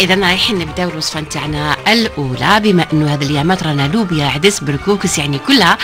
اذا رايحين نبداو الوصفه نتاعنا الأولى بما إنه هذه الايامات رانا لوبيا عدس بركوكس يعني كلها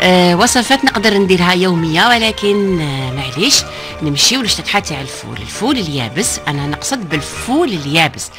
آه وصفات نقدر نديرها يومية ولكن آه معليش نمشيو للشطحه تاع الفول. الفول اليابس أنا نقصد بالفول اليابس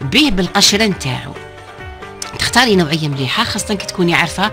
به بالقشره نتاعو. تختاري نوعية مليحة خاصة كي تكوني عارفة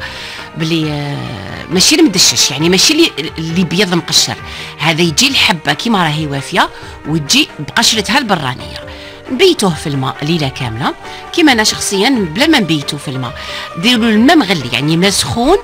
بلي آه، ماشي المدشش يعني ماشي اللي بيض مقشر. هذا يجي الحبة كيما راهي وافية وتجي بقشرتها البرانية. نبيتوه في الماء ليلة كاملة. كيما أنا شخصيا بلا ما نبيتو في الماء. ديروا الماء مغلي يعني ماء سخون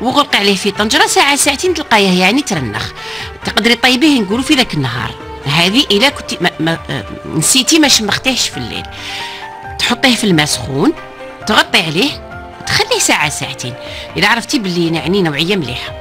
وغلقي عليه في طنجرة. ساعة ساعتين تلقايه يعني ترنخ. تقدري طيبيه نقولوا في ذاك النهار. هذه الا كنت ما ما آه، نسيتي ما شمختيهش في الليل. تحطيه في الماء سخون تغطي عليه تخليه ساعة ساعتين. إذا عرفتي باللي يعني نوعية مليحة.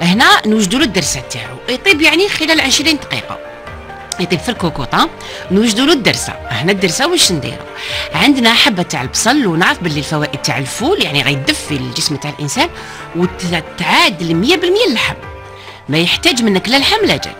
هنا نوجدوا له الدرسه تاعو. يطيب يعني خلال 20 دقيقة. يطيب في الكوكوطة. نوجدوا له الدرسة. هنا الدرسة واش نديروا عندنا حبة تاع البصل ونعرف باللي الفوائد تاع الفول يعني غيدفي الجسم تاع الإنسان وتعادل 100% اللحم. ما يحتاج منك لا لحم لا دجاج.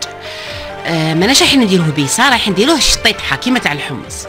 آه ماناش راح نديروه بيسا راح نديروه شطيطحه كيما تاع الحمص.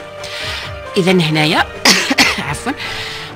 إذا هنايا عفوا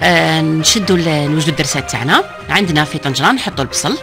آه نشدوا نوجدوا الدرسات تاعنا. عندنا في طنجرة نحطوا البصل.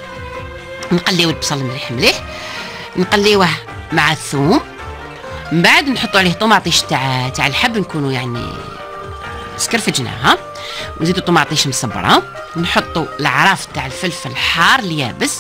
نقليو البصل مليح مليح. نقليوه مع الثوم. من بعد نحطوا عليه طوماطيش تاع تاع الحب نكونوا يعني سكرفجناها ونزيدوا طوماطيش مصبرة. نحطوا العراف تاع الفلفل الحار اليابس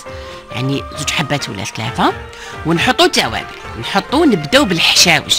يعني زوج حبات ولا ثلاثة. ونحطوا توابل. نحطوا نبداو بالحشاوش.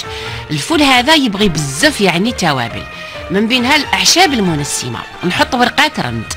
الفول هذا يبغي بزاف يعني توابل. من بينها الأعشاب المنسمه نحط ورقات رند.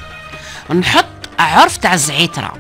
ونحط عرف تاع الزعتره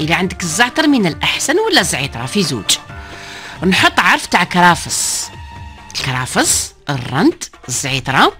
اذا عندك الزعتر من الأحسن ولا الزعتره في زوج. نحط عرف تاع كرافس. الكرافس الرند الزعتره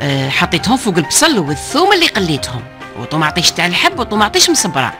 أه حطيتهم فوق البصل والثوم اللي قليتهم. وطماطيش تاع الحب وطماطيش مصبره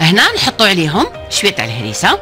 هنا نحطوا عليهم شوية تاع الهريسة.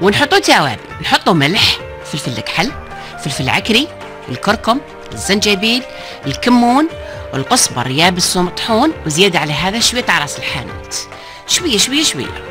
ونحطوا توابل. نحطوا ملح فلفل كحل فلفل عكري الكركم الزنجبيل الكمون والقصبر يابس ومطحون وزيادة على هذا شوية راس الحانوت. شوية شوية شوية.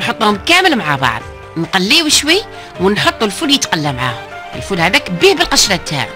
نحطهم كامل مع بعض. نقليه شوي ونحطوا الفول يتقلى معاه. الفول هذاك بيه بالقشرة تاعو.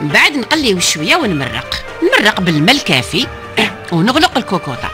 من بعد نقليه شوية ونمرق. نمرق بالماء الكافي ونغلق الكوكوطة.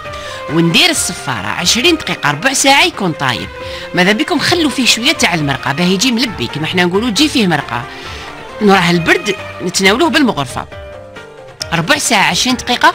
وندير الصفارة عشرين دقيقة ربع ساعة يكون طايب. ماذا بكم خلوا فيه شوية تاع المرقة باه يجي ملبي كما إحنا نقولوا تجي فيه مرقة. نروح البرد نتناولوه بالمغرفة. ربع ساعة عشرين دقيقة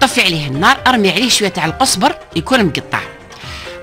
طفي عليه النار ارمي عليه شوية تاع القصبر يكون مقطع.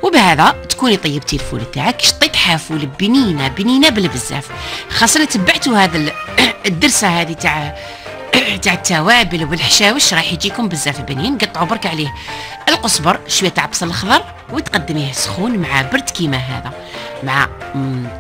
وبهذا تكوني طيبتي الفول تاعك شطيت حافول بنينة بنينة بزاف خاصه تبعتوا هذا الدرسة هذه تاع تاع التوابل والحشاوش راح يجيكم؟ بزاف بنين قطعوا برك عليه القصبر شوية تاع بصل اخضر وتقدميه سخون مع برد كيما هذا. مع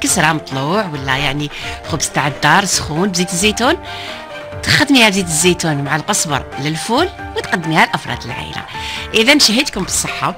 كسرة مطلوع ولا يعني خبز تاع الدار سخون بزيت الزيتون. تخدميها بزيت الزيتون مع القصبر للفول وتقدميها لأفراد العائلة. إذا نشهدكم بالصحة.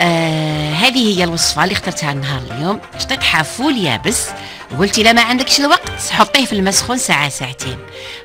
آه هذه هي الوصفة اللي اخترتها النهار اليوم. شطيت حافول يابس قلتي لا ما عندكش الوقت؟ حطيه في الماء سخون ساعة ساعتين.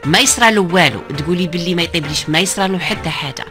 ما يصرى له والو. تقولي باللي ما يطيبليش ما يصرى له حتى حاجة.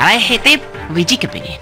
رايح يطيب ويجيك بنين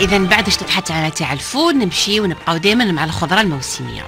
اذا بعد شطيت تاعنا تاع الفول نمشي ونبقاو دائما مع الخضرة الموسمية.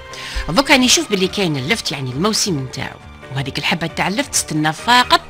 دوكا نشوف باللي كاين اللفت يعني الموسم نتاعو. وهذيك الحبة تاع اللفت تستنى فقط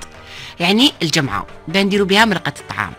يعني الجمعة. بنديروا بها مرقة الطعام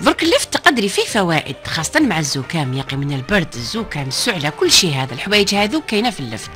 درك اللفت تقدري فيه فوائد خاصة مع الزكام. يقي من البرد الزكام السعلة كل شيء هذا. الحوايج هذو كاينة في اللفت.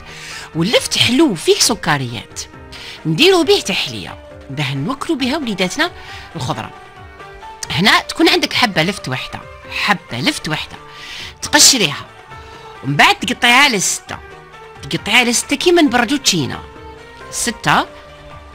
واللفت حلو فيه سكريات. نديرو به تحلية. باه نوكلو بها وليداتنا الخضرة. هنا تكون عندك حبة لفت وحدة. حبة لفت وحدة. تقشريها. ومن بعد تقطعيها على ستة. تقطعيها على ستة كيما نبردو تشينا. ستة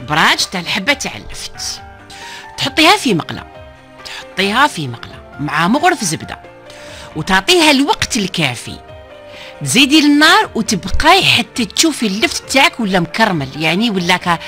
براج تاع الحبة تاع اللفت. تحطيها في مقلة. تحطيها في مقلة مع مغرف زبدة وتعطيها الوقت الكافي. تزيدي النار وتبقاي حتى تشوفي اللفت تاعك ولا مكرمل. يعني ولا كا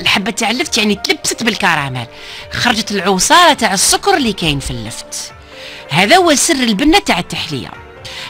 الحبة تاع اللفت يعني تلبست بالكراميل. خرجت العصارة تاع السكر اللي كاين في اللفت. هذا هو سر البنة تاع التحلية.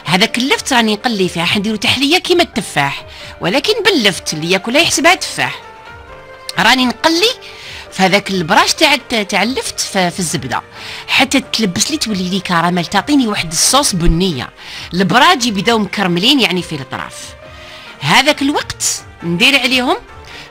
هذاك اللفت راني نقلي فيها حنديرو تحلية كيما التفاح ولكن باللفت اللي ياكلها يحسبها تفاح. راني نقلي فهذاك البراش تاع تاع اللفت في الزبدة. حتى تلبس لي تولي لي كراميل. تعطيني واحد الصوص بنية. البراج يبداو مكرملين يعني في الأطراف. هذاك الوقت ندير عليهم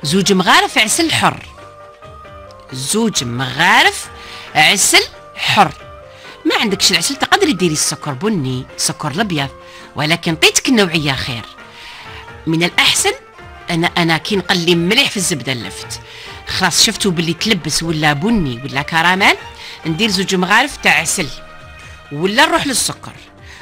زوج مغارف عسل حر. زوج مغارف عسل حر. ما عندكش العسل تقدري ديري السكر بني سكر الأبيض. ولكن طيتك النوعية خير. من الأحسن أنا أنا كي نقلي مليح في الزبدة اللفت. خلاص شفتوا باللي تلبس ولا بني ولا كراميل؟ ندير زوج مغارف تاع عسل ولا نروح للسكر.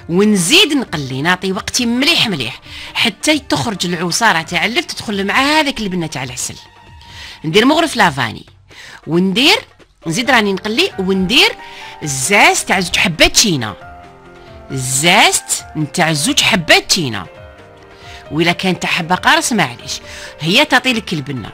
ونزيد نقلي نعطي وقتي مليح مليح. حتى تخرج العصارة تاع اللفت تدخل مع هذاك البنة تاع العسل. ندير مغرف لافاني. وندير نزيد راني نقلي وندير الزاز تاع زوج حبات تشينا. الزاز نتاع زوج حبات تشينا. وإلا كانت حبه قارص معليش. هي تعطي لك البنه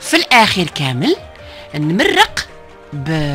في الأخير كامل نمرق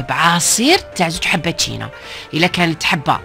بعصير تاع زوج حبات تشينا إلا كانت حبه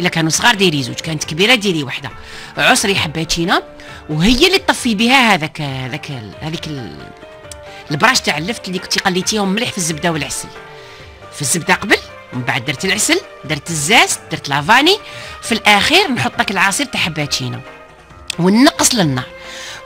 إلا كانوا صغار ديري زوج كانت كبيرة ديري وحدة. عصري حبات تشينا وهي اللي تطفي بها هذاك هذاك هذيك البراش تاع اللفت اللي كنتي قليتيهم مليح في الزبدة والعسل. في الزبدة قبل من بعد درت العسل درت الزاز درت لافاني. في الأخير نحط لك العصير تاع حباتينا ونقص للنار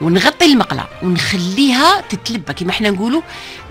ونغطي المقلة. ونخليها تتلبى كما إحنا نقولوا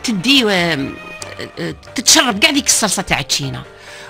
تدي آه، آه، تتشرب كاع ديك الصلصة تاع التشينا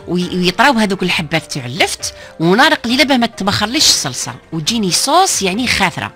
ويطراو هذوك الحبات تاع اللفت. ونار قليله باه ما تبخرليش الصلصة. وتجيني صوص يعني خاثرة.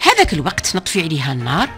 هذاك الوقت نطفي عليها النار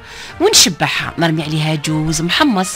ونشبعها. نرمي عليها جوز محمص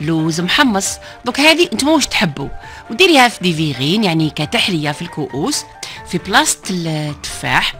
لوز محمص. دوك هذه أنتم واش تحبوا؟ وديريها في des verrines يعني كتحلية في الكؤوس في بلاصة التفاح.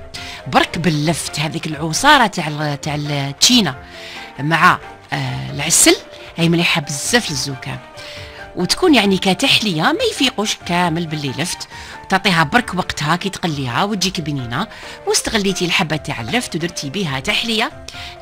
برك باللفت هذيك العصارة تاع تاع التشينا مع آه العسل. هي مليحة بزاف للزكام. وتكون يعني كتحلية ما يفيقوش كامل باللي لفت. تعطيها برك وقتها كي تقليها وتجيك بنينة. واستغليتي الحبة تاع اللفت ودرتي بها تحلية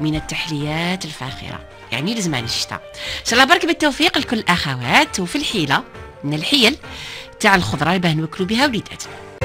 من التحليات الفاخرة. يعني لزمان الشتاء إن شاء الله برك بالتوفيق لكل الأخوات. وفي الحيلة من الحيل تاع الخضرة باه نوكلوا بها وليداتنا.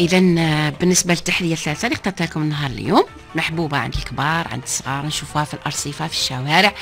اذا بالنسبة للتحلية الثالثه اللي اخترتها لكم النهار اليوم محبوبة عند الكبار عند الصغار نشوفوها في الأرصفة في الشوارع.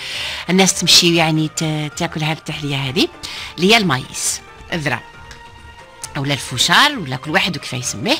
الناس تمشي يعني تاكل هذه التحلية هذه اللي هي المايس الذرة أولا الفشار ولا كل واحد وكيف يسميه.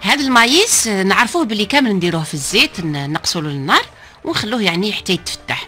هذا المايس نعرفوه باللي كامل نديروه في الزيت نقصوا له النار ونخلوه يعني حتى يتفتح.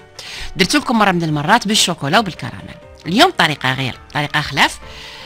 درت لكم مرة من المرات بالشوكولا وبالكراميل. اليوم طريقة غير طريقة خلاف.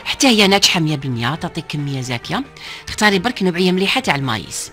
حتى هي ناجحة 100% تعطيك كمية زاكية. اختاري برك نوعية مليحة تاع المايس.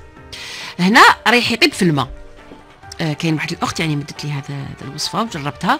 هنا رايح يطيب في الماء. آه كاين واحد الأخت يعني مدت لي هذا الوصفة وجربتها.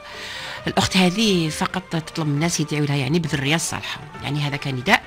الأخت هذه فقط تطلب من الناس يدعوا لها يعني بالذرية الصالحة. يعني هذا كان نداء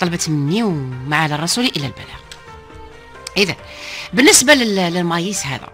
طلبت مني ومع الرسول إلى البلاغ. اذا بالنسبة للمايس هذا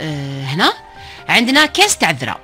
آه هنا عندنا كاس تاع الذرة.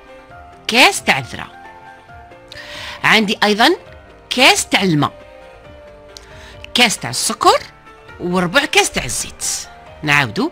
كاس تاع الذرة. عندي أيضا كاس تاع الماء كاس تاع السكر وربع كاس تاع الزيت. نعاودو.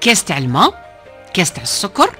كاس تاع الماء كاس تاع السكر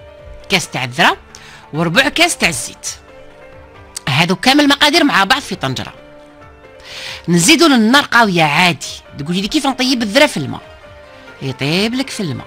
كاس تاع الذرة وربع كاس تاع الزيت. هادو كامل مقادير مع بعض في طنجرة. نزيدو للنار قاويه عادي. تقولي لي كيف نطيب الذرة في الماء؟ يطيب لك في الماء.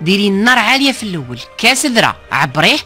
ديري النار عالية في الأول. كاس ذره عبريه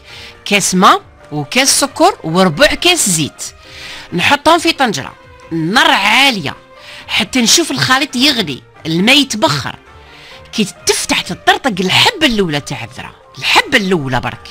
كاس ماء وكاس سكر وربع كاس زيت. نحطهم في طنجرة. نار عالية. حتى نشوف الخليط يغلي. الماء يتبخر. كي تفتح تطرطق الحبة الأولى تاع الذرة. الحبة الأولى برك.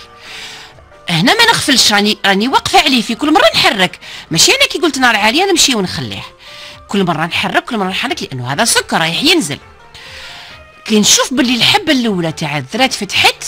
هنا ما نغفلش. راني راني واقفة عليه. في كل مرة نحرك. ماشي أنا كي قلت نار عالية نمشي ونخليه كل مرة نحرك كل مرة نحرك لأنه هذا سكر رايح ينزل. كي نشوف باللي الحبة الأولى تاع الذرة تفتحت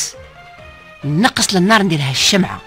نقص للنار نديرها الشمعة.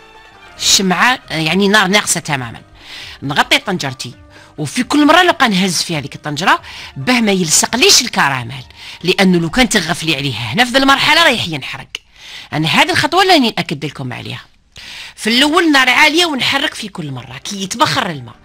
الشمعه يعني نار ناقصة تماما. نغطي طنجرتي. وفي كل مرة نبقى نهز في هذيك الطنجرة باه ما يلصقليش الكراميل؟ لأنه لو كان تغفلي عليه هنا في المرحلة رايح ينحرق. أنا هذه الخطوة اللي ناكد لكم عليها. في الأول نار عالية ونحرك في كل مرة. كي يتبخر الماء.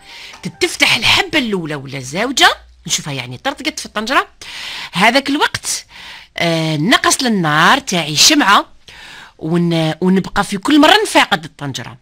تتفتح الحبة الأولى ولا الزوجه نشوفها يعني طرطقت في الطنجرة. هذاك الوقت آه نقص للنار تاعي شمعة. ون ونبقى في كل مرة نفاقد الطنجرة.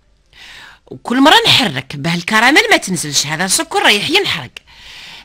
وكل مرة نحرك باه الكراميل ما تنزلش. هذا السكر رايح ينحرق.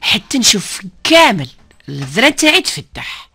حتى نشوف كامل الذرة تاعي تفتح.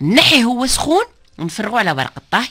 نحي هو سخون ونفرغو على ورق الطهي.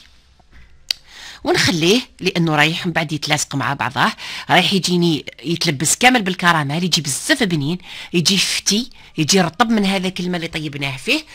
ونخليه لأنه رايح من بعد يتلاصق مع بعضاه رايح يجيني يتلبس كامل بالكراميل يجي بزاف بنين يجي فتي يجي رطب من هذاك الماء اللي طيبناه فيه.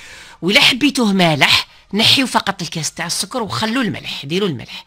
ولا حبيتوه مالح نحيو فقط الكاس تاع السكر وخلوا الملح ديروا الملح.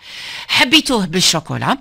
حبيتوه بالشوكولا.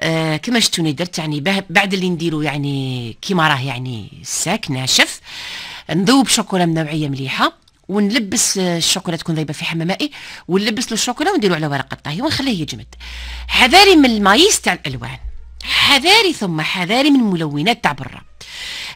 آه كما شفتوني درت يعني بعد اللي نديرو يعني كيما راه يعني ساك ناشف. نذوب شوكولا من نوعية مليحة. ونلبس الشوكولا تكون ذايبه في حمام مائي ونلبس له الشوكولا ونديرو على ورق الطهي ونخليه يجمد. حذاري من المايس تاع الألوان. حذاري ثم حذاري من الملونات تاع برا.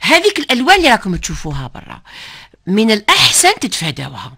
هذيك الألوان اللي راكم تشوفوها برا من الأحسن تتفاداوها.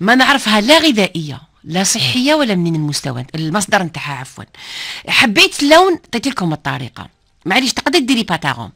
ما نعرفها لا غذائية لا صحية ولا منين المستوى المصدر نتاعها عفوا. حبيت اللون عطيت لكم الطريقة. معليش تقدر ديري باتاغون.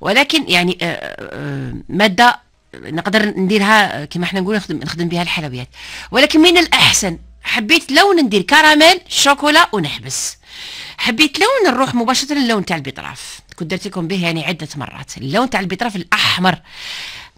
ولكن يعني آه، آه، مادة نقدر نديرها كما إحنا نقول نخدم نخدم بها الحلويات. ولكن من الأحسن حبيت لون ندير كراميل شوكولا ونحبس. حبيت لون نروح مباشرة للون تاع البيطراف كنت درت لكم به يعني عدة مرات. اللون تاع البيطراف الأحمر.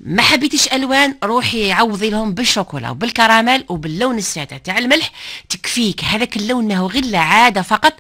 ما حبيتيش ألوان روحي عوضي لهم بالشوكولا وبالكراميل وباللون الساده تاع الملح. تكفيك. هذاك اللون ما هو غير عادة فقط.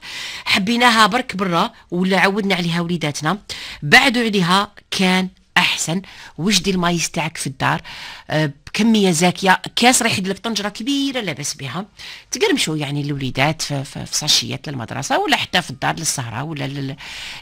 حبيناها برك برا ولا عودنا عليها وليداتنا. بعدوا عليها كان أحسن. وجدي المايس تاعك في الدار؟ أه بكمية زاكية. كاس راح لك طنجرة كبيرة لاباس بها. تقرمشوا يعني الوليدات في, في, صاشيات للمدرسة ولا حتى في الدار للسهرة ولا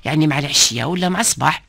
يعني مع العشية ولا مع الصباح.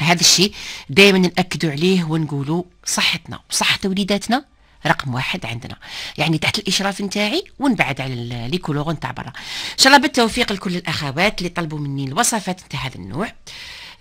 هذا الشيء دائما نأكدوا عليه ونقولوا صحتنا وصحه وليداتنا رقم واحد عندنا. يعني تحت الإشراف نتاعي ونبعد على les couleurs نتاع برا. إن شاء الله بالتوفيق لكل الأخوات اللي طلبوا مني الوصفات نتاع هذا النوع.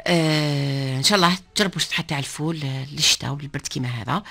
آه إن شاء الله تجربوا شطحه تاع الفول للشتاء والبرد كيما هذا.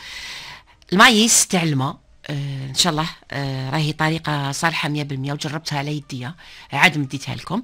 المايس تاع الماء آه إن شاء الله آه راهي طريقة صالحة 100% وجربتها على يديا عاد مديتها لكم.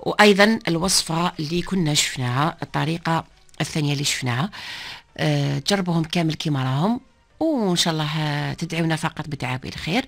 وأيضا الوصفة اللي كنا شفناها الطريقة الثانية اللي شفناها آه جربوهم كامل كيما راهم وإن شاء الله تدعونا فقط بدعاء الخير